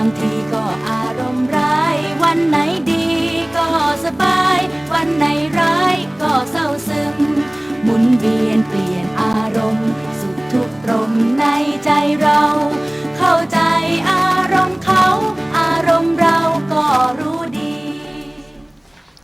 างทีก็อารมณ์ร้าย วันไหนดีก็สบาย วันไหนร้ายก็เศร้าซึม หมุนเวียนเปลี่ยนอารมณ์ สุขทุกข์ตรงในใจเรา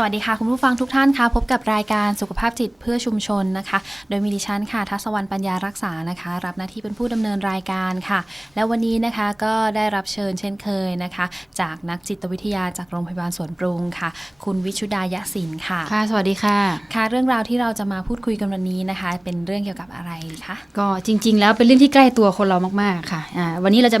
สวัสดีค่ะ คุณผู้ฟังทุกท่านค่ะ พบกับรายการสุขภาพจิตเพื่อชุมชนนะคะ โดยมีดิฉันค่ะทัศวรรณปัญญารักษานะคะ รับหน้าที่เป็นผู้ดำเนินรายการค่ะ แล้ววันนี้นะคะก็ได้รับเชิญเช่นเคยนะคะ จากนักจิตวิทยาจากโรงพยาบาลสวนปรุงค่ะ คุณวิชุดายะศินค่ะค่ะ สวัสดีค่ะ ค่ะ เรื่องราวที่เราจะมาพูดคุยกันวันนี้นะคะ เป็นเรื่องเกี่ยวกับอะไรคะก็จริง ๆ แล้วเป็นเรื่องที่ใกล้ตัวคนเรามากๆค่ะอ่าวันนี้เราจะ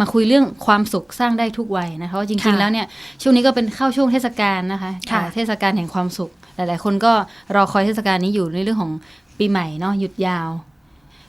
มาคุยเรื่องความสุขสร้างได้ทุกวัยนะคะเพราะจริงค่ะๆแล้วเนี่ยช่วงนี้ก็เป็นเข้าช่วงเทศกาลนะคะค่ะอ่าเทศกาลแห่งความสุข หลาย ๆ คนก็รอคอยเทศกาลนี้อยู่ในเรื่องของปีใหม่เนาะหยุดยาว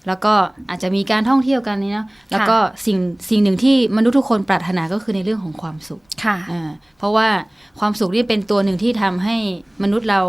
แล้วก็อาจจะมีการท่องเที่ยวกันนี่เนาะแล้วก็สิ่งสิ่งหนึ่งที่มนุษย์ทุกคนปรารถนาก็คือในเรื่องของความสุขค่ะอ่าเพราะว่าความสุขนี่เป็นตัวหนึ่งที่ทำให้มนุษย์เรา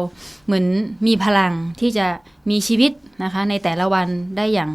เหมือนมีพลังที่จะมีชีวิตนะคะ ในแต่ละวันได้อย่าง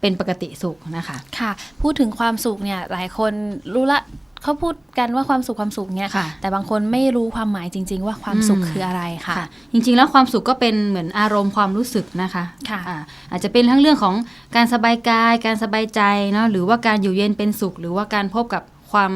เป็นปกติสุขนะคะ ค่ะ พูดถึงความสุขเนี่ยหลายคนรู้ละ เขาพูดกันว่าความสุขความสุขเนี่ยค่ะแต่บางคนไม่รู้ความหมายจริง ๆ ว่าความสุขคืออะไรค่ะค่ะ จริง ๆ แล้วความสุขก็เป็นเหมือนอารมณ์ความรู้สึกนะคะค่ะอ่าอาจจะเป็นทั้งเรื่องของการสบายกาย การสบายใจเนาะหรือว่าการอยู่เย็นเป็นสุข หรือว่าการพบกับความ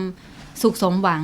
สุขสมหวัง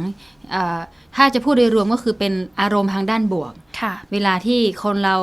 อ่าถ้าจะพูดโดยรวมก็คือเป็นอารมณ์ทางด้านบวกค่ะเวลาที่คนเรา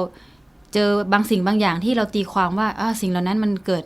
เจอบางสิ่งบางอย่างที่เราตีความว่าอ่าสิ่งเหล่านั้นมันเกิด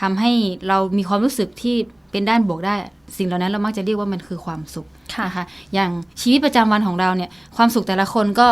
ทำให้เรามีความรู้สึกที่ เป็นด้านบวกได้ สิ่งเหล่านั้นเรามักจะเรียกว่ามันคือความสุขค่ะนะคะอย่างชีวิตประจำวันของเราเนี่ยความสุขแต่ละคนก็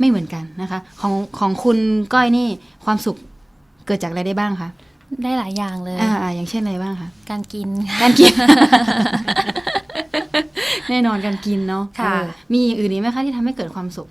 ไม่เหมือนกันนะคะของของคุณก้อยนี่ความสุขเกิดจากอะไรได้บ้างคะได้หลายอย่างเลยอ่าอ่าอย่างเช่นอะไรบ้างคะการกินการกิน แน่นอนการกินเนาะค่ะเออมีอย่างอื่นอีกไหมคะที่ทำให้เกิดความสุข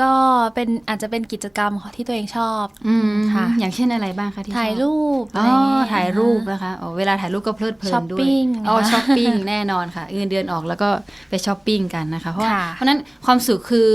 ก็เป็นอาจจะเป็นกิจกรรมที่ตัวเองชอบอืมค่ะ อย่างเช่นอะไรบ้างคะที่ชอบถ่ายรูปอ๋อะไรอองเงี้ถ่ายรูปนะคะอ๋อเวลาถ่ายรูปก็เพลิดเพลินช้อปด้วยปิ้งอ๋อนะคะช้อปปิ้งแน่นอนค่ะเงินเดือนออกแล้วก็ไปช้อปปิ้งกันนะคะเพราะว่าค่ะเพราะฉะนั้นความสุขคือ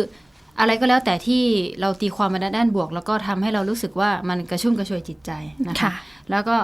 อะไรก็แล้วแต่ที่เราตีความมาด้านบวก แล้วก็ทำให้เรารู้สึกว่ามันกระชุ่มกระชวยจิตใจนะคะค่ะแล้วก็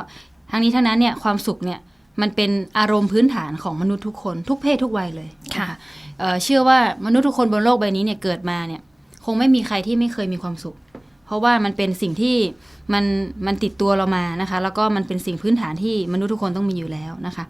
ทั้งนี้ทั้งนั้นเนี่ยความสุขเนี่ยมันเป็นอารมณ์พื้นฐานของมนุษย์ทุกคน ทุกเพศทุกวัยเลยค่ะนเอ่อเชื่อว่ามนุษย์ทุกคนบนโลกใบนี้เนี่ยเกิดมาเนี่ย คงไม่มีใครที่ไม่เคยมีความสุข เพราะว่ามันเป็นสิ่งที่มันมันติดตัวเรามานะคะ แล้วก็มันเป็นสิ่งพื้นฐานที่มนุษย์ทุกคนต้องมีอยู่แล้วนะคะ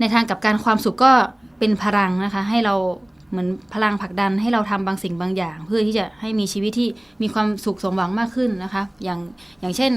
ในทางกับการความสุขก็เป็นพลังนะคะ ให้เราเหมือนพลังผลักดันให้เราทำบางสิ่งบางอย่าง เพื่อที่จะให้มีชีวิตที่มีความสุขสมหวังมากขึ้นนะคะ อย่างอย่างเช่น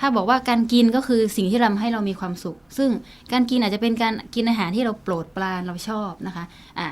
ถ้าบอกว่าการกินก็คือสิ่งที่ทำให้เรามีความสุข ซึ่งการกินอาจจะเป็นการกินอาหารที่เราโปรดปรานเราชอบนะคะอะ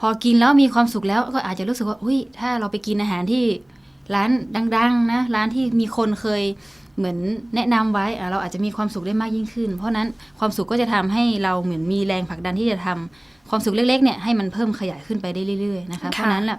พอกินแล้วมีความสุขแล้วก็อาจจะรู้สึกว่าอุ้ยถ้าเราไปกินอาหารที่ร้านดังๆนะร้านที่มีคนเคยเหมือนแนะนำไว้อะเราอาจจะมีความสุขได้มากยิ่งขึ้น เพราะนั้นความสุขก็จะทำให้เราเหมือนมีแรงผลักดันที่จะทำความสุขเล็กๆเนี่ยให้มันเพิ่มขยายขึ้นไปได้เรื่อยๆนะคะค่ะเพราะนั้นแหละ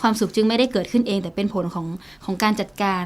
ความสุขจึงไม่ได้เกิดขึ้นเอง แต่เป็นผลของของการจัดการ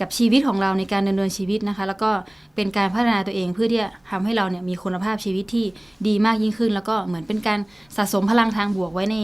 กับชีวิตของเราในการดำเนินชีวิตนะคะ แล้วก็เป็นการพัฒนาตัวเองเพื่อที่จะทำให้เราเนี่ยมีคุณภาพชีวิตที่ดีมากยิ่งขึ้น แล้วก็เหมือนเป็นการสะสมพลังทางบวกไว้ใน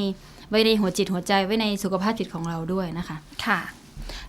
ไว้ในหัวจิตหัวใจไว้ในสุขภาพจิตของเราด้วยนะคะ ค่ะ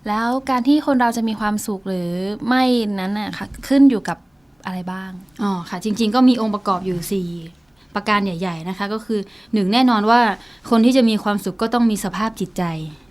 แล้วการที่คนเราจะมีความสุขหรือไม่นั้นน่ะค่ะขึ้นอยู่กับอะไรบ้าง อ๋อค่ะ จริง ๆ ก็มีองค์ประกอบอยู่4 ประการใหญ่ ๆนะคะ ก็คือหนึ่งแน่นอนว่าคนที่จะมีความสุขก็ต้องมีสภาพจิตใจ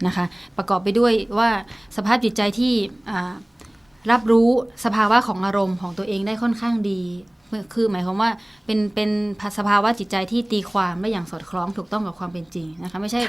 นะคะ ประกอบไปด้วยว่าสภาพจิตใจที่รับรู้สภาวะของอารมณ์ของตัวเองได้ค่อนข้างดี คือหมายความว่าเป็นเป็นสภาวะจิตใจที่ตีความได้อย่างสอดคล้องถูกต้องกับความเป็นจริงนะคะ ไม่ใช่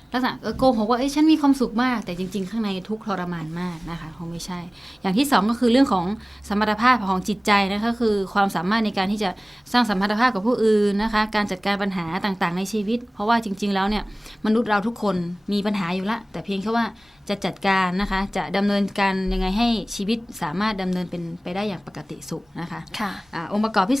ลักษณะเออโกหกว่าเอ้ยฉันมีความสุขมาก แต่จริง ๆ ข้างในทุกข์ทรมานมากนะคะคงไม่ใช่ อย่างที่สองก็คือเรื่องของสมรรถภาพของจิตใจนะคะคือความสามารถในการที่จะสร้างสัมพันธภาพกับผู้อื่นนะคะ การจัดการปัญหาต่างๆ ในชีวิต เพราะว่าจริง ๆ แล้วเนี่ยมนุษย์เราทุกคนมีปัญหาอยู่ละ แต่เพียงแค่ว่าจะจัดการนะคะ จะดำเนินการยังไงให้ชีวิตสามารถดำเนินเป็นไปได้อย่างปกติสุขนะคะค่ะอาองค์ประกอบที่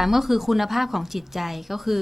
3 ก็คือคุณภาพของจิตใจก็คือ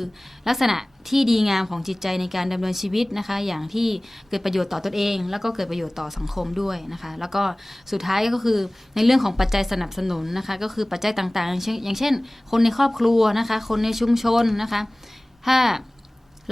ลักษณะที่ดีงามของจิตใจในการดำเนินชีวิตนะคะ อย่างที่เกิดประโยชน์ต่อตนเอง แล้วก็เกิดประโยชน์ต่อสังคมด้วยนะคะ แล้วก็สุดท้ายก็คือในเรื่องของปัจจัยสนับสนุนนะคะ ก็คือปัจจัยต่างๆ อย่างเช่นอย่างเช่นคนในครอบครัวนะคะ คนในชุมชนนะคะ ถ้า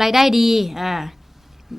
รายได้ดีอ่า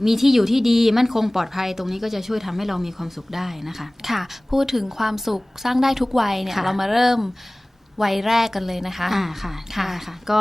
มีที่อยู่ที่ดีมั่นคงปลอดภัยตรงนี้ก็จะช่วยทำให้เรามีความสุขได้นะคะ ค่ะ พูดถึงความสุขสร้างได้ทุกวัยเนี่ยค่ะเรามาเริ่ม วัยแรกกันเลยนะคะ อ่าค่ะค่ะได้ค่ะ ก็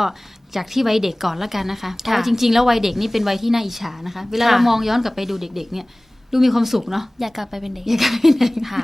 จากที่วัยเด็กก่อนแล้วกันนะคะ เพราะค่ะว่าจริง ๆ แล้ววัยเด็กนี่เป็นวัยที่น่าอิจฉานะคะ เวลาค่ะเรามองย้อนกลับไปดูเด็ก ๆ เนี่ย ดูมีความสุขเนาะ อยากกลับไปเป็นเด็ก อยากกลับไปไหนค่ะ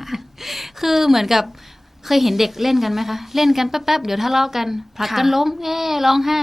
คือเหมือนกับเคยเห็นเด็กเล่นกันไหมคะ เล่นกันแป๊บๆ เดี๋ยวทะเลาะกัน ผลักกันค่ะล้มแง่ร้องไห้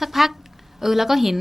สักพัก เออ แล้วก็เห็น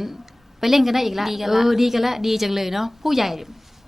ไปเล่นกันได้อีกแล้วดีกันละเออ ดีกันละ ดีจังเลยเนาะ ผู้ใหญ่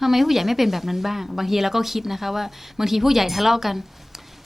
ทำไมผู้ใหญ่ไม่เป็นแบบนั้นบ้าง บางทีเราก็คิดนะคะว่า บางทีผู้ใหญ่ทะเลาะกัน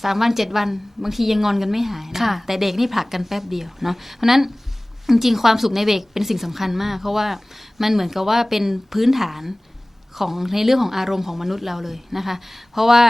สามวันเจ็ดวันบางทียังงอนกันไม่หายนะค่ะแต่เด็กนี่ผลักกันแป๊บเดียวเนาะเพราะฉะนั้นจริงๆ ความสุขในเด็กเป็นสิ่งสำคัญมาก เพราะว่ามันเหมือนกับว่าเป็นพื้นฐานของในเรื่องของอารมณ์ของมนุษย์เราเลยนะคะ เพราะว่า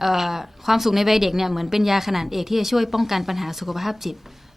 เอ่อความสุขในวัยเด็กเนี่ยเหมือนเป็นยาขนาดเอกที่จะช่วยป้องกันปัญหาสุขภาพจิต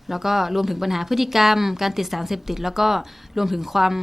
แล้วก็รวมถึงปัญหาพฤติกรรม การติดสารเสพติด แล้วก็รวมถึงความ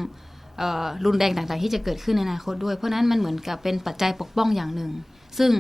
เอ่อรุนแรงต่างๆ ที่จะเกิดขึ้นในอนาคตด้วย เพราะฉะนั้นมันเหมือนกับเป็นปัจจัยปกป้องอย่างหนึ่ง ซึ่ง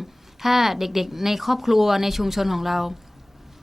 ถ้าเด็กๆ ในครอบครัวในชุมชนของเรา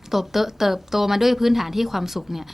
เติบโตเติบโตมาด้วยพื้นฐานที่ความสุขเนี่ย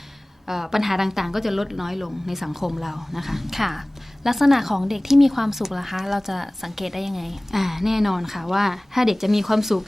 เอ่อปัญหาต่างๆ ก็จะลดน้อยลงในสังคมเรานะคะค่ะ ลักษณะของเด็กที่มีความสุขล่ะคะ เราจะสังเกตได้ยังไงอ่าแน่นอนค่ะว่าถ้าเด็กจะมีความสุข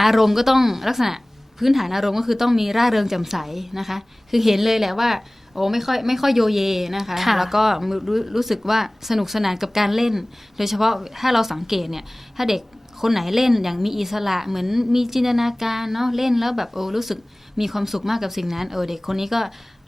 อารมณ์ก็ต้องลักษณะพื้นฐานอารมณ์ก็คือต้องมีร่าเริงแจ่มใสนะคะ คือเห็นเลยแหละว่าโอ้ไม่ค่อยไม่ค่อยโยเยนะคะค่ะแล้วก็รู้รู้สึกว่าสนุกสนานกับการเล่น โดยเฉพาะถ้าเราสังเกตเนี่ยถ้าเด็ก คนไหนเล่นอย่างมีอิสระเหมือนมีจินตนาการเนาะเล่นแล้วแบบโอ้รู้สึกมีความสุขมากกับสิ่งนั้นเออเด็กคนนี้ก็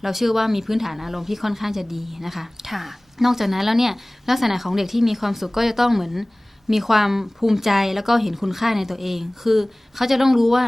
เราเชื่อว่ามีพื้นฐานอารมณ์ที่ค่อนข้างจะดีนะคะ ค่ะ นอกจากนั้นแล้วเนี่ยลักษณะของเด็กที่มีความสุขก็จะต้องเหมือนมีความภูมิใจแล้วก็เห็นคุณค่าในตัวเอง คือเขาจะต้องรู้ว่า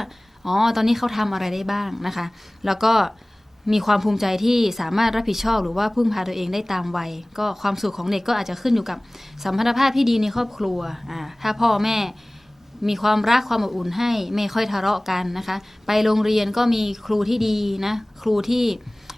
อ๋อตอนนี้เขาทำอะไรได้บ้างนะคะ แล้วก็มีความภูมิใจที่สามารถรับผิดชอบหรือว่าพึ่งพาตัวเองได้ตามวัย ก็ความสุขของเด็กก็อาจจะขึ้นอยู่กับสัมพันธภาพที่ดีในครอบครัวอ่าถ้าพ่อแม่ มีความรักความอบอุ่นให้ไม่ค่อยทะเลาะกันนะคะ ไปโรงเรียนก็มีครูที่ดีนะครูที่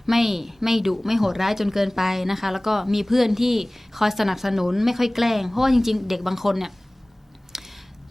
ไม่ไม่ดุไม่โหดร้ายจนเกินไปนะคะ แล้วก็มีเพื่อนที่คอยสนับสนุนไม่ค่อยแกล้ง เพราะว่าจริงๆ เด็กบางคนเนี่ย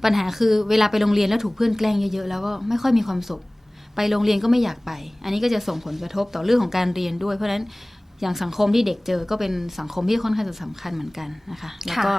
ปัญหาคือเวลาไปโรงเรียนแล้วถูกเพื่อนแกล้งเยอะๆแล้วก็ไม่ค่อยมีความสุข ไปโรงเรียนก็ไม่อยากไป อันนี้ก็จะส่งผลกระทบต่อเรื่องของการเรียนด้วย เพราะฉะนั้นอย่างสังคมที่เด็กเจอก็เป็นสังคมที่ค่อนข้างจะสำคัญเหมือนกันนะคะ แล้วก็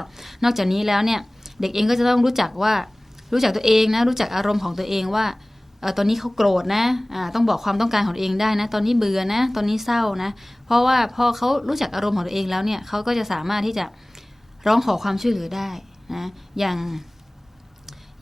นอกจากนี้แล้วเนี่ยเด็กเองก็จะต้องรู้จักว่า รู้จักตัวเองนะ รู้จักอารมณ์ของตัวเองว่าเออตอนนี้เขาโกรธนะอ่าต้องบอกความต้องการของตัวเองได้นะ ตอนนี้เบื่อนะ ตอนนี้เศร้านะ เพราะว่าพอเขารู้จักอารมณ์ของตัวเองแล้วเนี่ยเขาก็จะสามารถที่จะร้องขอความช่วยเหลือได้นะอย่าง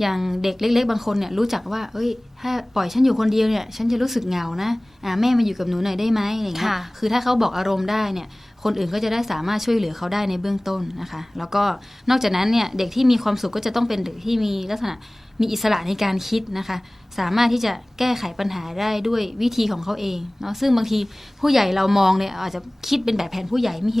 อย่างเด็กเล็ก ๆ บางคนเนี่ยรู้จักว่า เอ้ย ถ้าปล่อยฉันอยู่คนเดียวเนี่ย ฉันจะรู้สึกเหงานะ อ่าแม่มาอยู่กับหนูหน่อยได้ไหมอะไรอย่างเงี้ยค่ะคือถ้าเขาบอกอารมณ์ได้เนี่ย คนอื่นก็จะได้สามารถช่วยเหลือเขาได้ในเบื้องต้นนะคะ แล้วก็นอกจากนั้นเนี่ยเด็กที่มีความสุขก็จะต้องเป็นเด็กที่มีลักษณะมีอิสระในการคิดนะคะ สามารถที่จะแก้ไขปัญหาได้ด้วยวิธีของเขาเองเนาะซึ่งบางทีผู้ใหญ่เรามองเนี่ยอาจจะคิดเป็นแบบแผนผู้ใหญ่มีเห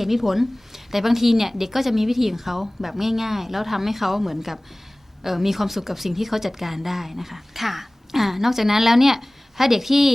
ตุมีผล แต่บางทีเนี่ยเด็กก็จะมีวิธีของเขาแบบง่าย ๆ แล้วทำให้เขาเหมือนกับเอ่อมีความสุขกับสิ่งที่เขาจัดการได้นะคะค่ะอ่านอกจากนั้นแล้วเนี่ยถ้าเด็กที่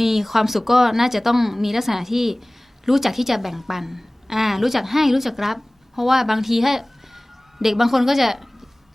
มีความสุขก็น่าจะต้องมีลักษณะที่ รู้จักที่จะแบ่งปัน อ่า รู้จักให้รู้จักรับ เพราะว่าบางทีถ้าเด็กบางคนก็จะ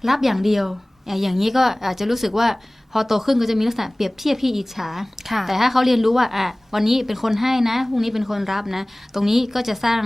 รับอย่างเดียวอ่าอย่างนี้ก็อาจจะรู้สึกว่าพอโตขึ้นก็จะมีลักษณะเปรียบเทียบพี่อิจฉาค่ะแต่ถ้าเขาเรียนรู้ว่าอะวันนี้เป็นคนให้นะพรุ่งนี้เป็นคนรับนะ ตรงนี้ก็จะสร้าง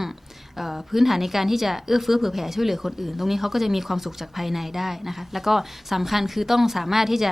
เอ่อพื้นฐานในการที่จะเอื้อเฟื้อเผื่อแผ่ช่วยเหลือคนอื่น ตรงนี้เขาก็จะมีความสุขจากภายในได้นะคะ แล้วก็สำคัญคือต้องสามารถที่จะ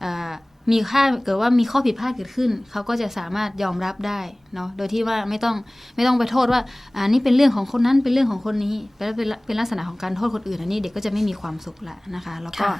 เอ่อ มีค่าเกิดว่ามีข้อผิดพลาดเกิดขึ้น เขาก็จะสามารถยอมรับได้เนาะโดยที่ว่าไม่ต้องไม่ต้องไปโทษว่าอ่านี่เป็นเรื่องของคนนั้นเป็นเรื่องของคนนี้แล้วเป็นเป็นลักษณะของการโทษคนอื่นอันนี้เด็กก็จะไม่มีความสุขละนะคะ แล้วก็ค่ะ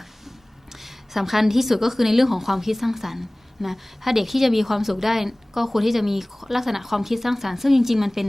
สำคัญที่สุดก็คือในเรื่องของความคิดสร้างสรรค์นะถ้าเด็กที่จะมีความสุขได้ ก็ควรที่จะมีลักษณะความคิดสร้างสรรค์ ซึ่งจริง ๆ มันเป็น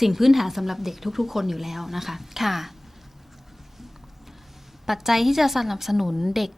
สิ่งพื้นฐานสำหรับเด็กทุก ๆ คนอยู่แล้วนะคะ ค่ะ ปัจจัยที่จะสนับสนุนเด็ก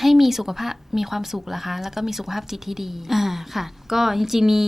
ให้มีสุขภาพมีความสุขล่ะคะ แล้วก็มีสุขภาพจิตที่ดีอ่าค่ะ ก็จริงๆมี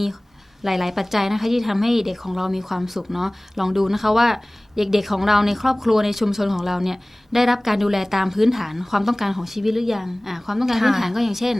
หลาย ๆ ปัจจัยนะคะที่ทำให้เด็กของเรามีความสุขเนาะลองดูนะคะว่าเด็กๆของเราในครอบครัวในชุมชนของเราเนี่ยได้รับการดูแลตามพื้นฐานความต้องการของชีวิตหรือยังอ่าความต้องการค่ะพื้นฐานก็อย่างเช่น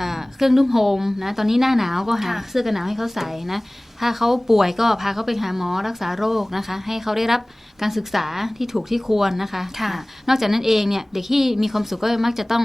อ่าเครื่องนุ่มโฮมนะตอนนี้หน้าหนาวก็หาค่ะเสื้อกันหนาวให้เขาใส่นะถ้าเขาป่วยก็พาเขาไปหาหมอรักษาโรคนะคะ ให้เขาได้รับการศึกษาที่ถูกที่ควรนะคะค่ะอ่านอกจากนั้นเองเนี่ยเด็กที่มีความสุขก็มักจะต้อง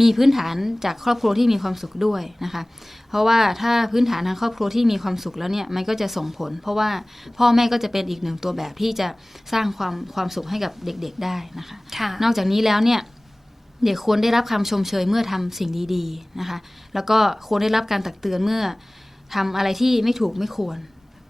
มีพื้นฐานจากครอบครัวที่มีความสุขด้วยนะคะ เพราะว่าถ้าพื้นฐานทางครอบครัวที่มีความสุขแล้วเนี่ยมันก็จะส่งผล เพราะว่าพ่อแม่ก็จะเป็นอีกหนึ่งตัวแบบที่จะสร้างความความสุขให้กับเด็กๆได้นะคะค่ะนอกจากนี้แล้วเนี่ยเด็กควรได้รับคำชมเชยเมื่อทำสิ่งดีๆนะคะ แล้วก็ควรได้รับการตักเตือนเมื่อทำอะไรที่ไม่ถูกไม่ควร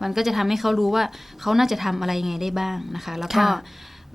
มันก็จะทำให้เขารู้ว่าเขาน่าจะทำอะไรยังไงได้บ้างนะคะ แล้วก็ค่ะ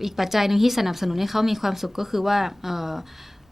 อีกปัจจัยหนึ่งที่สนับสนุนให้เขามีความสุขก็คือว่า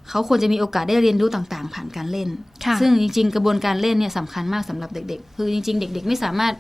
เอ่อเขาควรจะมีโอกาสได้เรียนรู้ต่างๆ ผ่านการเล่นค่ะซึ่งจริงๆ กระบวนการเล่นเนี่ยสำคัญมากสำหรับเด็กๆ คือจริงๆ เด็ก ๆ ไม่สามารถ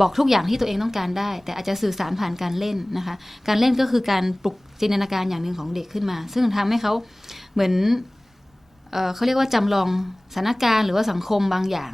บอกทุกอย่างที่ตัวเองต้องการได้ แต่อาจจะสื่อสารผ่านการเล่นนะคะ การเล่นก็คือการปลุกจินตนาการอย่างหนึ่งของเด็กขึ้นมา ซึ่งทำให้เขาเหมือนเอ่อเขาเรียกว่าจำลองสถานการณ์หรือว่าสังคมบางอย่าง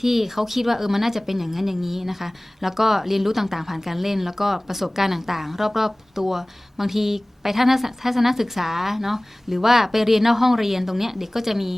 ที่เขาคิดว่าเออมันน่าจะเป็นอย่างนั้นอย่างนี้นะคะ แล้วก็เรียนรู้ต่างๆ ผ่านการเล่น แล้วก็ประสบการณ์ต่างๆ รอบๆตัว บางทีไปทัศนทัศนศึกษาเนาะหรือว่าไปเรียนนอกห้องเรียนตรงเนี้ยเด็กก็จะมี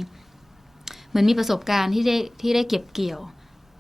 เหมือนมีประสบการณ์ที่ได้ที่ได้เก็บเกี่ยว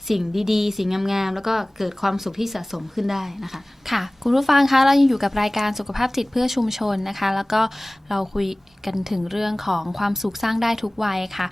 สิ่งดีๆ สิ่งงามๆ แล้วก็เกิดความสุขที่สะสมขึ้นได้นะคะ ค่ะ คุณผู้ฟังคะเรายังอยู่กับรายการสุขภาพจิตเพื่อชุมชนนะคะ แล้วก็เราคุยกันถึงเรื่องของความสุขสร้างได้ทุกวัยค่ะ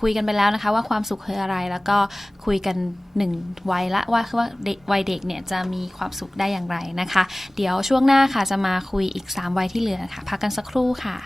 คุยกันไปแล้วนะคะ ว่าความสุขคืออะไรแล้วก็คุยกันหนึ่งวัยละว่าว่าเด็กวัยเด็กเนี่ยจะมีความสุขได้อย่างไรนะคะ เดี๋ยวช่วงหน้าค่ะจะมาคุยอีก 3 วัยที่เหลือค่ะ พักกันสักครู่ค่ะ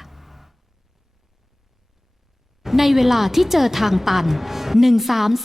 ในเวลาที่เจอทางตัน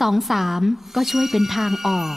1323 ก็ช่วยเป็นทางออก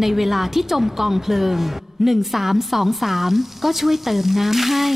ในเวลาที่จมกองเพลิง 1323 ก็ช่วยเติมน้ำให้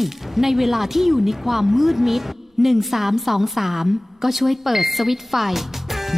ในเวลาที่อยู่ในความมืดมิด 1323 ก็ช่วยเปิดสวิตช์ไฟ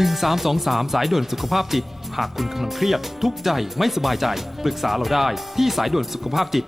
1323 สายด่วนสุขภาพจิต หากคุณกำลังเครียด ทุกข์ใจไม่สบายใจ ปรึกษาเราได้ที่สายด่วนสุขภาพจิต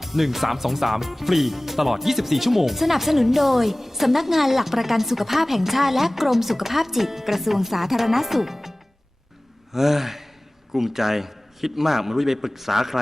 1323 ฟรี ตลอด 24 ชั่วโมง สนับสนุนโดย สำนักงานหลักประกันสุขภาพแห่งชาติและกรมสุขภาพจิต กระทรวงสาธารณสุข เฮ้ยกลุ้มใจคิดมากไม่รู้จะไปปรึกษาใคร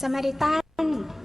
สมาริตัน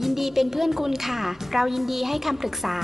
ยินดีเป็นเพื่อนคุณค่ะ เรายินดีให้คำปรึกษา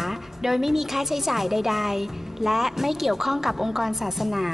โดยไม่มีค่าใช้จ่ายใด ๆ และไม่เกี่ยวข้องกับองค์กรศาสนา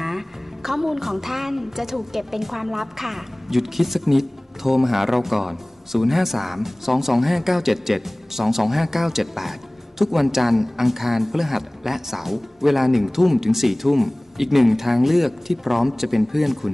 ข้อมูลของท่านจะถูกเก็บเป็นความลับค่ะ หยุดคิดสักนิด โทรมาหาเราก่อน 053 225 977 225 978 ทุกวันจันทร์ อังคารพฤหัสและเสาร์เวลาหนึ่งทุ่มถึง4ทุ่ม อีกหนึ่งทางเลือกที่พร้อมจะเป็นเพื่อนคุณ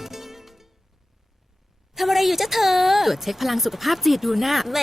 ทำอะไรอยู่จ้าเธอ ตรวจเช็คพลังสุขภาพจิตดูนะแหม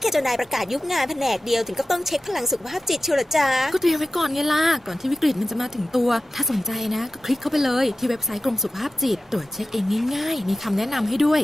แค่เจ้านายประกาศยุบงานแผนกเดียวถึงก็ต้องเช็คพลังสุขภาพจิตเชียวเหรอจ๊ะก็เตรียมไว้ก่อนไงล่ะ ก่อนที่วิกฤตมันจะมาถึงตัว ถ้าสนใจนะ ก็คลิกเข้าไปเลยที่เว็บไซต์กรมสุขภาพจิต ตรวจเช็คเองง่ายๆ มีคำแนะนำให้ด้วย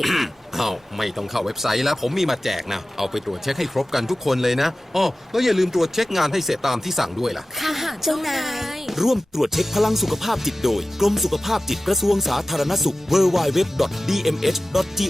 อ้าวไม่ต้องเข้าเว็บไซต์แล้วผมมีมาแจกนะ เอาไปตรวจเช็คให้ครบกันทุกคนเลยนะอ้อแล้วอย่าลืมตรวจเช็คงานให้เสร็จตามที่สั่งด้วยล่ะ ค่ะเจ้านาย ร่วมตรวจเช็คพลังสุขภาพจิตโดย กรมสุขภาพจิตกระทรวงสาธารณสุข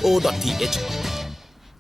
co.th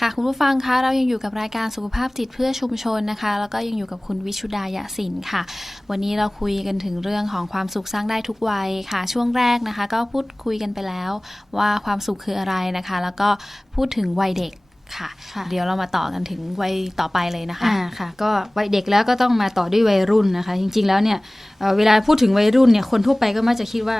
ค่ะคุณผู้ฟังคะเรายังอยู่กับรายการสุขภาพจิตเพื่อชุมชนนะคะ แล้วก็ยังอยู่กับคุณวิชุดายะสินค่ะ วันนี้เราคุยกันถึงเรื่องของความสุขสร้างได้ทุกวัยค่ะ ช่วงแรกนะคะ ก็พูดคุยกันไปแล้วว่าความสุขคืออะไรนะคะ แล้วก็พูดถึงวัยเด็ก ค่ะค่ะ เดี๋ยวเรามาต่อกันถึงวัยต่อไปเลยนะคะอ่าค่ะ ก็วัยเด็กแล้วก็ต้องมาต่อด้วยวัยรุ่นนะคะ จริง ๆ แล้วเนี่ยเอ่อเวลาพูดถึงวัยรุ่นเนี่ยคนทั่วไปก็มักจะคิดว่า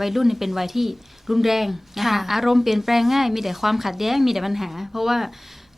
วัยรุ่นเนี่ยเป็นวัยที่รุนแรงนะคะค่ะอารมณ์เปลี่ยนแปลงง่ายมีแต่ความขัดแย้งมีแต่ปัญหา เพราะว่า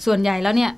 ส่วนใหญ่แล้วเนี่ย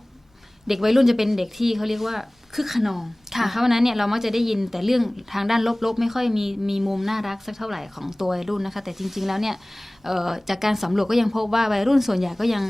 เด็กวัยรุ่นจะเป็นเด็กที่เขาเรียกว่าคึกขนองค่ะนเพราะฉะนั้นเนี่ยเรามักจะได้ยินแต่เรื่องทางด้านลบๆ ไม่ค่อยมีมีมุมน่ารักสักเท่าไหร่ของตัววัยรุ่นนะคะ แต่จริง ๆ แล้วเนี่ยเอ่อจากการสำรวจก็ยังพบว่าวัยรุ่นส่วนใหญ่ก็ยัง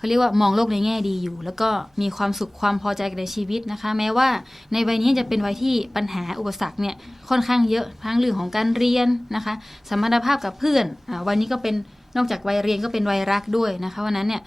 เขาเรียกว่ามองโลกในแง่ดีอยู่ แล้วก็มีความสุขความพอใจในชีวิตนะคะ แม้ว่าในวัยนี้จะเป็นวัยที่ปัญหาอุปสรรคเนี่ยค่อนข้างเยอะทั้งเรื่องของการเรียนนะคะสมพันธภาพกับเพื่อนอวัยนี้ก็เป็นนอกจากวัยเรียนก็เป็นวัยรักด้วยนะคะวันนั้นเนี่ย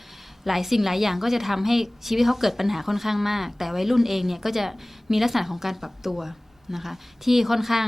หลายสิ่งหลายอย่างก็จะทำให้ชีวิตเขาเกิดปัญหาค่อนข้างมาก แต่วัยรุ่นเองเนี่ยก็จะมีลักษณะของการปรับตัวนะคะ ที่ค่อนข้าง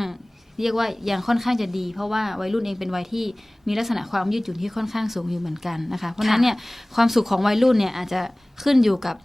เรียกว่ายังค่อนข้างจะดี เพราะว่าวัยรุ่นเองเป็นวัยที่มีลักษณะความยืดหยุ่นที่ค่อนข้างสูงอยู่เหมือนกันนะคะ เพราะฉะนั้นเนี่ยความสุขของวัยรุ่นเนี่ยอาจจะขึ้นอยู่กับ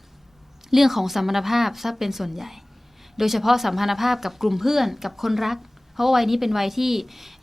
เรื่องของสัมพันธภาพซะเป็นส่วนใหญ่ โดยเฉพาะสัมพันธภาพกับกลุ่มเพื่อนกับคนรัก เพราะว่าวัยนี้เป็นวัยที่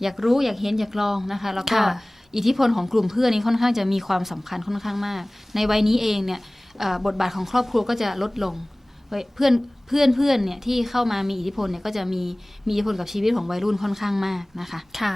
อยากรู้อยากเห็นอยากลองนะคะ แล้วก็ค่ะอิทธิพลของกลุ่มเพื่อนนี้ค่อนข้างจะมีความสำคัญค่อนข้างมาก ในวัยนี้เองเนี่ยเอ่อบทบาทของครอบครัวก็จะลดลงวัย เพื่อนเพื่อนเพื่อนเนี่ยที่เข้ามามีอิทธิพลเนี่ยก็จะมีมีอิทธิพลกับชีวิตของวัยรุ่นค่อนข้างมากนะคะค่ะ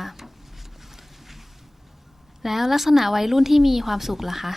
แล้วลักษณะวัยรุ่นที่มีความสุขล่ะคะ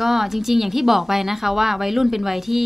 ก็จริง ๆ อย่างที่บอกไปนะคะว่าวัยรุ่นเป็นวัยที่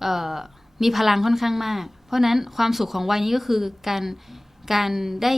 เอ่อมีพลังค่อนข้างมาก เพราะฉะนั้นความสุขของวัยนี้ก็คือการการได้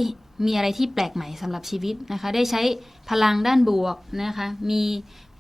มีอะไรที่แปลกใหม่สำหรับชีวิตนะคะ ได้ใช้พลังด้านบวกนะคะ มี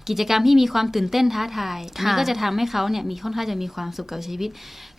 กิจกรรมที่มีความตื่นเต้นท้าทายอันนี้ก็จะทำให้เขาเนี่ยมีค่อนข้างจะมีความสุขกับชีวิต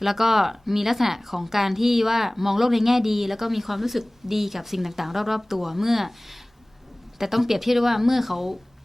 แล้วก็มีลักษณะของการที่ว่ามองโลกในแง่ดี แล้วก็มีความรู้สึกดีกับสิ่งต่าง ๆ รอบ ๆ ตัวเมื่อ แต่ต้องเปรียบเทียบด้วยว่าเมื่อเขา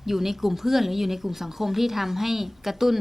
อยู่ในกลุ่มเพื่อนหรืออยู่ในกลุ่มสังคมที่ทำให้กระตุ้น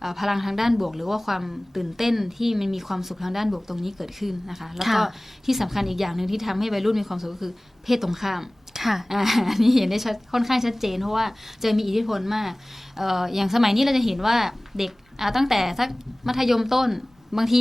เอ่อพลังทางด้านบวก หรือว่าความตื่นเต้นที่มันมีความสุขทางด้านบวกตรงนี้เกิดขึ้นนะคะ แล้วก็ค่ะที่สำคัญอีกอย่างหนึ่งที่ทำให้วัยรุ่นมีความสุขก็คือ เพศตรงข้าม ค่ะอ่าอันนี้เห็นได้ชัดค่อนข้างชัดเจน เพราะว่าจะมีอิทธิพลมากเอ่ออย่างสมัยนี้เราจะเห็นว่าเด็กอ่าตั้งแต่สักมัธยมต้น บางที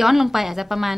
ย้อนลงไปอาจจะประมาณ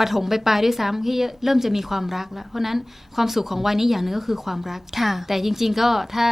ปฐมไปปลายด้วยซ้ำที่เริ่มจะมีความรักแล้ว เพราะฉะนั้นความสุขของวัยนี้อย่างหนึงก็คือความรักค่ะแต่จริง ๆ ก็ถ้า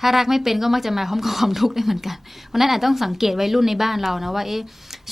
ถ้ารักไม่เป็นก็มักจะมาพร้อมกับความทุกข์ได้เหมือนกัน เพราะฉะนั้นอาจต้องสังเกตวัยรุ่นในบ้านเรานะว่าเอ๊ะ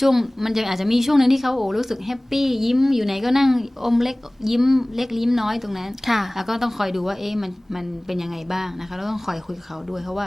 ช่วงมันจะอาจจะมีช่วงหนึ่งที่เขาโอ้รู้สึกแฮปปี้ยิ้มอยู่ไหนก็นั่งอมเล็กยิ้มเล็กลิ้มน้อยตรงนั้นค่ะแล้วก็ต้องคอยดูว่าเอ๊ะมันมันเป็นยังไงบ้างนะคะแล้วต้องคอยคุยกับเขาด้วยเพราะว่า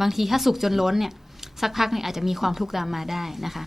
บางทีถ้าสุขจนล้นเนี่ยสักพักเนี่ยอาจจะมีความทุกข์ตามมาได้นะคะ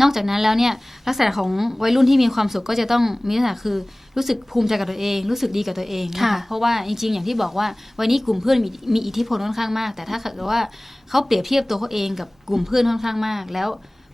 นอกจากนั้นแล้วเนี่ยลักษณะของวัยรุ่นที่มีความสุขก็จะต้องมีลักษณะคือรู้สึกภูมิใจกับตัวเอง รู้สึกดีกับตัวเองนะคะค่ะเพราะว่าจริงๆ อย่างที่บอกว่าวันนี้กลุ่มเพื่อนมีมีอิทธิพลค่อนข้างมาก แต่ถ้าเกิดว่าเขาเปรียบเทียบตัวเขาเองกับกลุ่มเพื่อนค่อนข้างมากแล้ว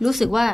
รู้สึกว่า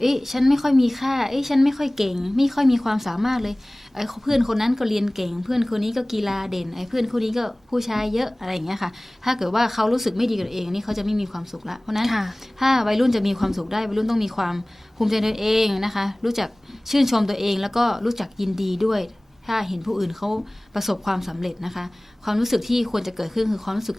เอ้ยฉันไม่ค่อยมีค่า เอ้ยฉันไม่ค่อยเก่ง ไม่ค่อยมีความสามารถเลยไอ้เพื่อนคนนั้นก็เรียนเก่ง เพื่อนคนนี้ก็กีฬาเด่น ไอ้เพื่อนคนนี้ก็ผู้ชายเยอะอะไรอย่างเงี้ยค่ะ ถ้าเกิดว่าเขารู้สึกไม่ดีกับตัวเองอันนี่เขาจะไม่มีความสุขละ เพราะฉะนั้นค่ะถ้าวัยรุ่นจะมีความสุขได้วัยรุ่นต้องมีความภูมิใจในตัวเองนะคะ รู้จักชื่นชมตัวเองแล้วก็รู้จักยินดีด้วย ถ้าเห็นผู้อื่นเขาประสบความสำเร็จนะคะ ความรู้สึกที่ควรจะเกิดขึ้นคือความรู้สึก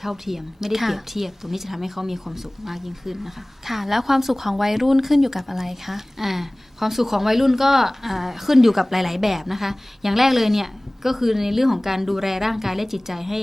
เท่าเทียม ไม่ได้ค่ะเปรียบเทียบ ตรงนี้จะทำให้เขามีความสุขมากยิ่งขึ้นนะคะ ค่ะ แล้วความสุขของวัยรุ่นขึ้นอยู่กับอะไรคะอ่าความสุขของวัยรุ่นก็อ่าขึ้นอยู่กับหลาย ๆ แบบนะคะ อย่างแรกเลยเนี่ยก็คือในเรื่องของการดูแลร่างกายและจิตใจให้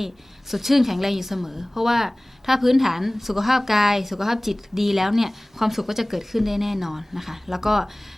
สดชื่นแข็งแรงอยู่เสมอ เพราะว่าถ้าพื้นฐานสุขภาพกาย สุขภาพจิตดีแล้วเนี่ยความสุขก็จะเกิดขึ้นได้แน่นอนนะคะ แล้วก็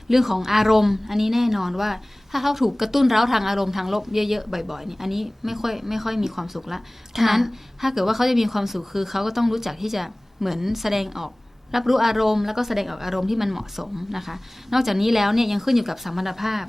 เรื่องของอารมณ์อันนี้แน่นอนว่าถ้าเขาถูกกระตุ้นเร้าทางอารมณ์ทางลบเยอะ ๆ บ่อย ๆเนี่ยอันนี้ไม่ค่อยไม่ค่อยมีความสุขละฉะนั้นถ้าเกิดว่าเขาจะมีความสุขคือเขาก็ต้องรู้จักที่จะเหมือนแสดงออก รับรู้อารมณ์ แล้วก็แสดงออกอารมณ์ที่มันเหมาะสมนะคะ นอกจากนี้แล้วเนี่ยยังขึ้นอยู่กับสัมพันธภาพ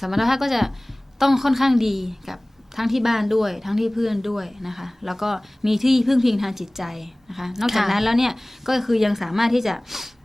สัมพันธภาพก็จะต้องค่อนข้างดีกับทั้งที่บ้านด้วยทั้งที่เพื่อนด้วยนะคะ แล้วก็มีที่พึ่งพิงทางจิตใจนะคะ นอกจากค่ะนั้นแล้วเนี่ยก็คือยังสามารถที่จะ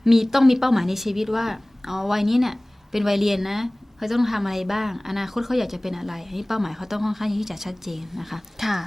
มีต้องมีเป้าหมายในชีวิตว่าอ๋อวัยนี้เนี่ยเป็นวัยเรียนนะ เขาจะต้องทำอะไรบ้าง อนาคตเขาอยากจะเป็นอะไร อันนี้เป้าหมายเขาต้องค่อนข้างที่จะชัดเจนนะคะ ค่ะ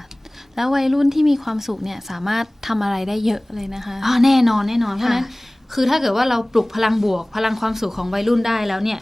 แล้ววัยรุ่นที่มีความสุขเนี่ยสามารถทำอะไรได้เยอะเลยนะคะอ๋อแน่นอนแน่นอนเพราะฉะนั้นค่ะคือถ้าเกิดว่าเราปลุกพลังบวก พลังความสุขของวัยรุ่นได้แล้วเนี่ย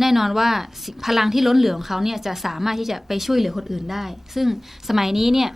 แน่นอนว่าสิพลังที่ล้นเหลือของเขาเนี่ยจะสามารถที่จะไปช่วยเหลือคนอื่นได้ ซึ่งสมัยนี้เนี่ย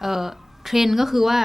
เอ่อเทรนด์ก็คือว่า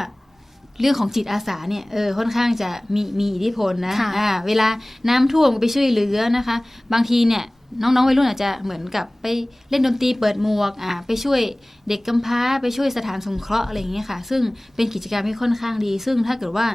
เรื่องของจิตอาสาเนี่ยเออค่อนข้างจะมีมีอิทธิพลนะค่ะอ่าเวลาน้ำท่วมก็ไปช่วยเหลือนะคะ บางทีเนี่ย น้องๆวัยรุ่นอาจจะเหมือนกับไปเล่นดนตรีเปิดหมวกอ่าไปช่วยเด็กกำพร้า ไปช่วยสถานสงเคราะห์อะไรอย่างเงี้ยค่ะ ซึ่งเป็นกิจกรรมที่ค่อนข้างดี ซึ่งถ้าเกิดว่า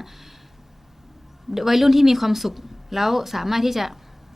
วัยรุ่นที่มีความสุข แล้วสามารถที่จะ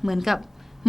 เหมือนกับ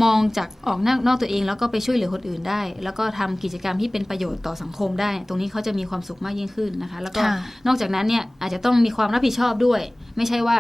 มองจากออกนอกนอกตัวเอง แล้วก็ไปช่วยเหลือคนอื่นได้ แล้วก็ทำกิจกรรมที่เป็นประโยชน์ต่อสังคมได้ ตรงนี้เขาจะมีความสุขมากยิ่งขึ้นนะคะ แล้วก็ค่ะนอกจากนั้นเนี่ยอาจจะต้องมีความรับผิดชอบด้วย ไม่ใช่ว่า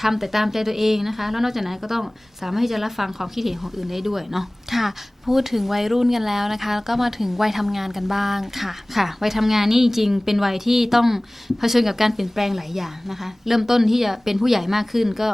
ทำแต่ตามใจตัวเองนะคะ แล้วนอกจากนั้นก็ต้องสามารถที่จะรับฟังความคิดเห็นของอื่นได้ด้วยเนาะค่ะ พูดถึงวัยรุ่นกันแล้วนะคะแล้วก็มาถึงวัยทำงานกันบ้างค่ะค่ะ วัยทำงานนี่จริงๆ เป็นวัยที่ต้องเผชิญกับการเปลี่ยนแปลงหลายอย่างนะคะ เริ่มต้นที่จะเป็นผู้ใหญ่มากขึ้น ก็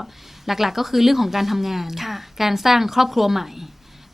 หลักๆ ก็คือเรื่องของการทำงานค่ะการสร้างครอบครัวใหม่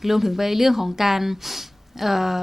รวมถึงไปเรื่องของการเอ่อ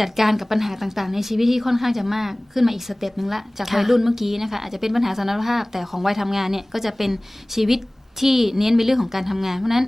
จัดการกับปัญหาต่างๆ ในชีวิตที่ค่อนข้างจะมากขึ้นมาอีกสเต็ปหนึ่งละ จากค่ะวัยรุ่นเมื่อกี้นะคะอาจจะเป็นปัญหาสารภาพ แต่ของวัยทำงานเนี่ยก็จะเป็นชีวิตที่เน้นไปเรื่องของการทำงาน เพราะฉะนั้น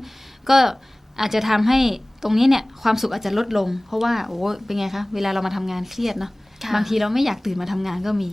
ก็อาจจะทำให้ตรงนี้เนี่ยความสุขอาจจะลดลง เพราะว่าโอ้เป็นไงคะเวลาเรามาทำงานเครียดเนาะค่ะบางทีเราไม่อยากตื่นมาทำงานก็มี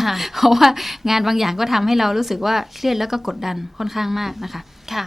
ค่ะเพราะว่างานบางอย่างก็ทำให้เรารู้สึกว่าเครียดแล้วก็กดดันค่อนข้างมากนะคะค่ะ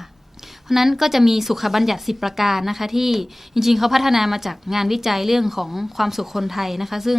เพราะฉะนั้นก็จะมีสุขบัญญัติ 10 ประการนะคะ ที่จริงๆเขาพัฒนามาจากงานวิจัยเรื่องของความสุขคนไทยนะคะ ซึ่ง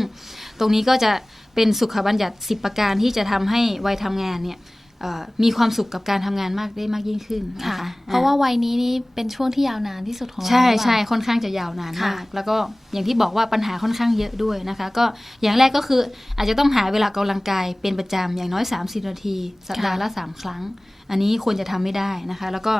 ตรงนี้ก็จะเป็นสุขบัญญัติ 10 ประการที่จะทำให้วัยทำงานเนี่ยเอ่อมีความสุขกับการทำงานมากได้มากยิ่งขึ้นนะค่ะคะเพราะว่าวัยนี้นี่เป็นช่วงที่ยาวนานที่สุดของเราใช่หรือเปล่าใช่ค่อนข้างจะยาวนานค่ะมาก แล้วก็อย่างที่บอกว่าปัญหาค่อนข้างเยอะด้วยนะคะ ก็อย่างแรกก็คืออาจจะต้องหาเวลาออกกำลังกายเป็นประจำอย่างน้อย 30 นาที สัปดาห์ละ 3 ครั้ง อันนี้ควรจะทำไม่ได้นะคะ แล้วก็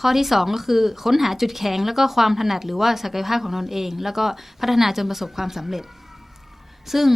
ข้อที่ 2 ก็คือค้นหาจุดแข็งแล้วก็ความถนัดหรือว่าศักยภาพของตนเอง แล้วก็พัฒนาจนประสบความสำเร็จ ซึ่ง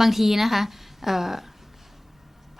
บางทีนะคะเอ่อ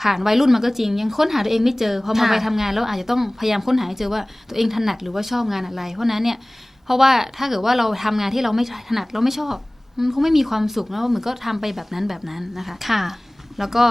ผ่านวัยรุ่นมาก็จริง ยังค้นหาตัวเองไม่เจอพอมาค่ะไปทำงานแล้วอาจจะต้องพยายามค้นหาให้เจอว่าตัวเองถนัดหรือว่าชอบงานอะไร เพราะฉะนั้นเนี่ยเพราะว่าถ้าเกิดว่าเราทำงานที่เราไม่ถนัดเราไม่ชอบมันคงไม่มีความสุขนะเหมือนก็ทำไปแบบนั้นแบบนั้นนะคะค่ะ แล้วก็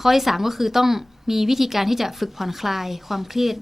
ข้อที่สามก็คือต้องมีวิธีการที่จะฝึกผ่อนคลายความเครียด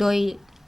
โดย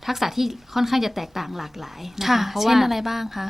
ทักษะที่ค่อนข้างจะแตกต่างหลากหลายนะค่ะคะเพราะเช่ว่านอะไรบ้างคะ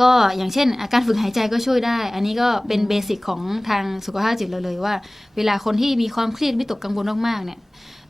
ก็อย่างเช่น อาการฝึกหายใจก็ช่วยได้ อันนี้ก็เป็นเบสิกของทางสุขภาพจิตเราเลยว่า เวลาคนที่มีความเครียดวิตกกังวลมากๆเนี่ย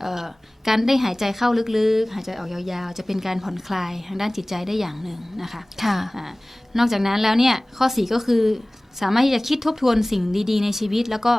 เอ่อการได้หายใจเข้าลึกๆ หายใจออกยาวๆ จะเป็นการผ่อนคลายทางด้านจิตใจได้อย่างหนึ่งนะคะค่ะอ่านอกจากนั้นแล้วเนี่ยข้อสีก็คือสามารถที่จะคิดทบทวนสิ่งดีๆ ในชีวิต แล้วก็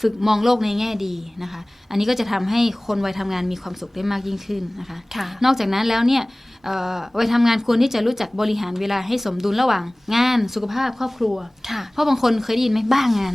ฝึกมองโลกในแง่ดีนะคะ อันนี้ก็จะทำให้คนวัยทำงานมีความสุขได้มากยิ่งขึ้นนะคะค่ะนอกจากนั้นแล้วเนี่ยเอ่อวัยทำงานควรที่จะรู้จักบริหารเวลาให้สมดุลระหว่างงานสุขภาพครอบครัวค่ะเพราะบางคนเคยได้ยินไหมบ้างงาน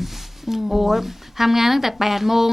มโอ้ทำงานตั้งแต่8ปดโมง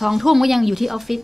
สองทุ่มก็ยังอยู่ที่ออฟฟิศ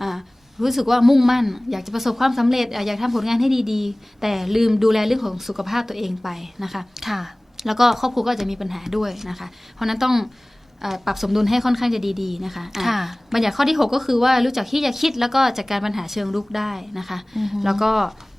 อ่ารู้สึกว่ามุ่งมั่น อยากจะประสบความสำเร็จอะอยากทำผลงานให้ดีๆ แต่ลืมดูแลเรื่องของสุขภาพตัวเองไปนะคะ ค่ะ แล้วก็ครอบครัวก็จะมีปัญหาด้วยนะคะ เพราะฉะนั้นต้องเอ่อ ปรับสมดุลให้ค่อนข้างจะดีๆนะคะอะค่ะบัญญัติข้อที่ 6 ก็คือว่ารู้จักที่จะคิดแล้วก็จัดการปัญหาเชิงรุกได้นะคะอือฮึแล้วก็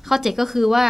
ข้อ 7 ก็คือว่า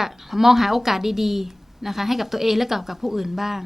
มองหาโอกาสดีๆนะคะให้กับตัวเองและกับกับผู้อื่นบ้าง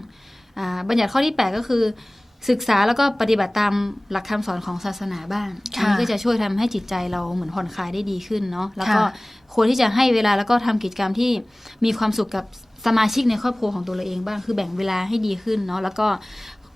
อ่าบัญญัติข้อที่ 8 ก็คือ ศึกษาแล้วก็ปฏิบัติตามหลักคำสอนของศาสนาบ้างค่ะอันนี้ก็จะช่วยทำให้จิตใจเราเหมือนผ่อนคลายได้ดีขึ้นเนาะแล้วก็ค่ะควรที่จะให้เวลาแล้วก็ทำกิจกรรมที่มีความสุขกับสมาชิกในครอบครัวของตัวเราเองบ้าง คือแบ่งเวลาให้ดีขึ้นเนาะ แล้วก็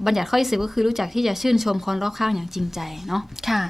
บัญญัติข้อที่สิบก็คือรู้จักที่จะชื่นชมคนรอบข้างอย่างจริงใจเนาะค่ะ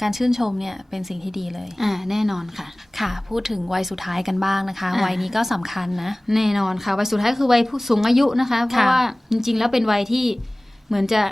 การชื่นชมเนี่ยเป็นสิ่งที่ดีเลย อ่า แน่นอนค่ะ ค่ะ พูดถึงวัยสุดท้ายกันบ้างนะคะอ่าวัยนี้ก็สำคัญนะ แน่นอนค่ะ วัยสุดท้ายคือวัยผู้สูงอายุนะคะ เพราะว่าจริง ๆ แล้วเป็นวัยที่เหมือนจะ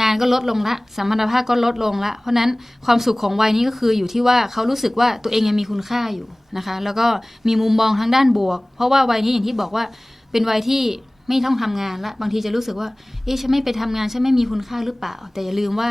งานก็ลดลงละสัมพันธภาพก็ลดลงละเพราะฉะนั้นความสุขของวัยนี้ก็คืออยู่ที่ว่าเขารู้สึกว่าตัวเองยังมีคุณค่าอยู่นะคะ แล้วก็มีมุมมองทางด้านบวก เพราะว่าวัยนี้อย่างที่บอกว่าเป็นวัยที่ ไม่ต้องทำงานละบางทีจะรู้สึกว่า เอ๊ะฉันไม่ไปทำงานฉันไม่มีคุณค่าหรือเปล่า แต่อย่าลืมว่า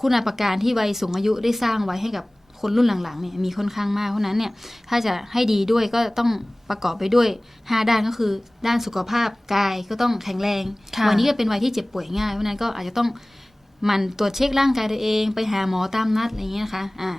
คุณาประการที่วัยสูงอายุได้สร้างไว้ให้กับคนรุ่นหลังๆเนี่ยมีค่อนข้างมากเพราะฉะนั้นเนี่ยถ้าจะให้ดีด้วยก็ต้องประกอบไปด้วย 5 ด้านก็คือ ด้านสุขภาพกายก็ต้องแข็งแรงค่ะวันี้ก็เป็นวัยที่เจ็บป่วยง่ายเพราะฉะนั้นก็อาจจะต้องหมันตรวจเช็คร่างกายตัวเอง ไปหาหมอตามนัดอะไรอย่างเงี้ยนะคะอ่า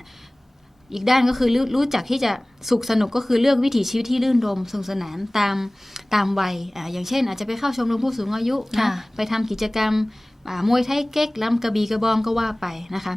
อีกด้านก็คือรู้รู้จักที่จะสุขสนุกก็คือเลือกวิถีชีวิตที่ลื่นรมสนุกสนานตามตามวัยอ่าอย่างเช่น อาจจะไปเข้าชมรมผู้สูงอายุนะค่ะไปทำกิจกรรมอ่ามวยไทยเก๊กลำกระบี่กระบองก็ว่าไปนะคะ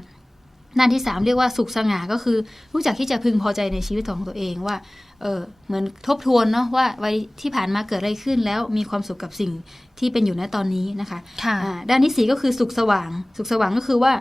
ด้านที่ 3 เรียกว่าสุขสง่าก็คือ รู้จักที่จะพึงพอใจในชีวิตของตัวเองว่าเออเหมือนทบทวนเนาะว่าวัยที่ผ่านมาเกิดอะไรขึ้นแล้วมีความสุขกับสิ่งที่เป็นอยู่ณตอนนี้นะคะค่ะอ่าด้านที่ 4 ก็คือสุขสว่าง สุขสว่างก็คือว่า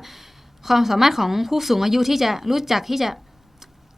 ความสามารถของผู้สูงอายุที่จะรู้จักที่จะ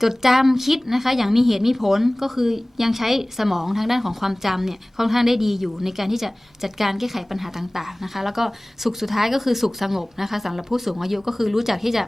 จดจำคิดนะคะ อย่างมีเหตุมีผลก็คือยังใช้สมองทางด้านของความจำเนี่ยค่อนข้างได้ดีอยู่ในการที่จะจัดการแก้ไขปัญหาต่างๆนะคะ แล้วก็สุขสุดท้ายก็คือสุขสงบนะคะสำหรับผู้สูงอายุก็คือรู้จักที่จะ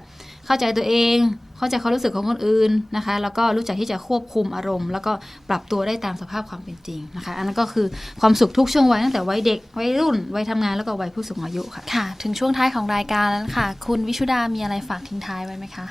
เข้าใจตัวเอง เข้าใจความรู้สึกของคนอื่นนะคะ แล้วก็รู้จักที่จะควบคุมอารมณ์ แล้วก็ปรับตัวได้ตามสภาพความเป็นจริงนะคะ อันนั้นก็คือความสุขทุกช่วงวัยตั้งแต่วัยเด็กวัยรุ่นวัยทำงานแล้วก็วัยผู้สูงอายุค่ะค่ะ ถึงช่วงท้ายของรายการแล้วค่ะ คุณวิชุดามีอะไรฝากทิ้งท้ายไว้ไหมคะ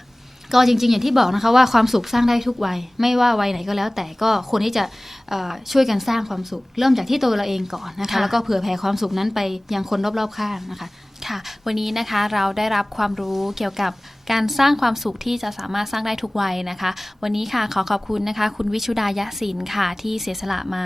ก็จริง ๆ อย่างที่บอกนะคะว่าความสุขสร้างได้ทุกวัย ไม่ว่าวัยไหนก็แล้ว แต่ก็ควรที่จะเอ่อช่วยกันสร้างความสุข เริ่มจากที่ตัวเราเองก่อนนะคะค่ะแล้วก็เผื่อแผ่ความสุขนั้นไปยังคนรอบๆข้างนะคะค่ะ วันนี้นะคะเราได้รับความรู้เกี่ยวกับการสร้างความสุขที่จะสามารถสร้างได้ทุกวัยนะคะ วันนี้ค่ะขอขอบคุณนะคะ คุณวิชุดายะศิลป์ค่ะที่เสียสละมา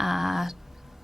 อ่า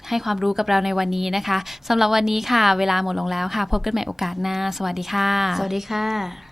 ให้ความรู้กับเราในวันนี้นะคะสำหรับวันนี้ค่ะ เวลาหมดลงแล้วค่ะ พบกันใหม่โอกาสหน้า สวัสดีค่ะ สวัสดีค่ะ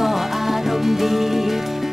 ก็อารมณ์ดี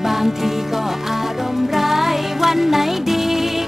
บางทีก็อารมณ์ร้าย วันไหนดี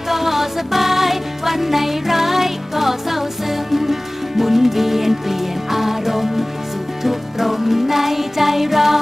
ก็สบาย วันไหนร้ายก็เศร้าซึมหมุนเวียนเปลี่ยนอารมณ์ สุขทุกข์ตรมในใจเรา